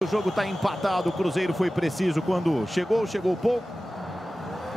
O jogo está empatado, o Cruzeiro foi preciso quando chegou, chegou pouco.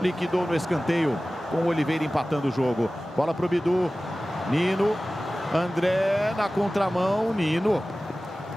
Liquidou no escanteio com o Oliveira empatando o jogo. Bola para o Bidu. Nino. André na contramão. Nino.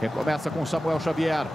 Recomeça com Samuel Xavier.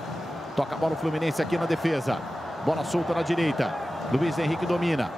Toca a bola o Fluminense aqui na defesa. Bola solta na direita. Luiz Henrique domina.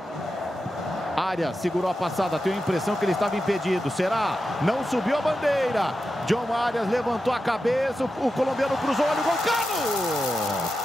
Área segurou a passada. Tenho a impressão que ele estava impedido. Será? Não subiu a bandeira. John Arias levantou a cabeça. O colombiano cruzou. Olha o gol. Cano!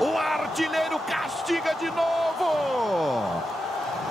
O artilheiro castiga de novo.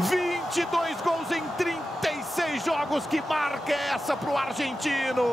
22 gols em 36 jogos. Que marca é essa para o argentino?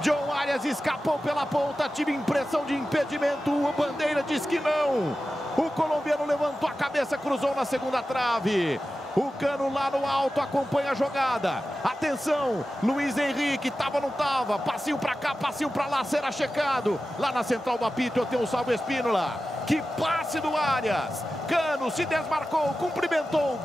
John Arias escapou pela ponta, tive impressão de impedimento. O bandeira diz que não. O colombiano levantou a cabeça, cruzou na segunda trave. O Cano lá no alto acompanha a jogada. Atenção, Luiz Henrique, tava ou não tava? Passinho para cá, passinho para lá, será checado. Lá na central do apito eu tenho o Salvo Espínola. Que passe do Arias. Cano se desmarcou, cumprimentou.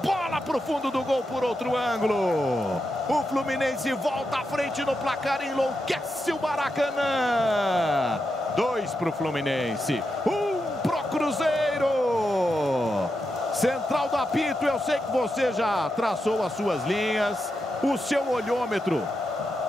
Bola para o fundo do gol por outro ângulo. O Fluminense volta à frente no placar, enlouquece o Maracanã. Dois para o Fluminense, um pro Cruzeiro. Central do apito, eu sei que você já traçou as suas linhas. O seu olhômetro,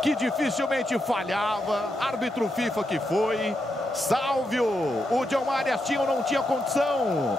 que dificilmente falhava. Árbitro FIFA que foi. Salve-o! O John Arias tinha ou não tinha condição?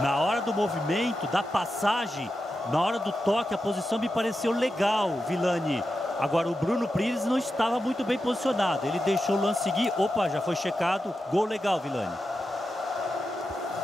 Na hora do movimento, da passagem, na hora do toque, a posição me pareceu legal, Vilani. Agora, o Bruno Pires não estava muito bem posicionado. Ele deixou o lance seguir. Opa, já foi checado. Gol legal, Vilani.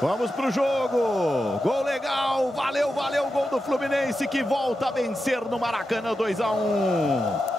Vamos pro jogo. Gol legal. Valeu, valeu. Gol do Fluminense que volta a vencer no Maracanã 2 a 1.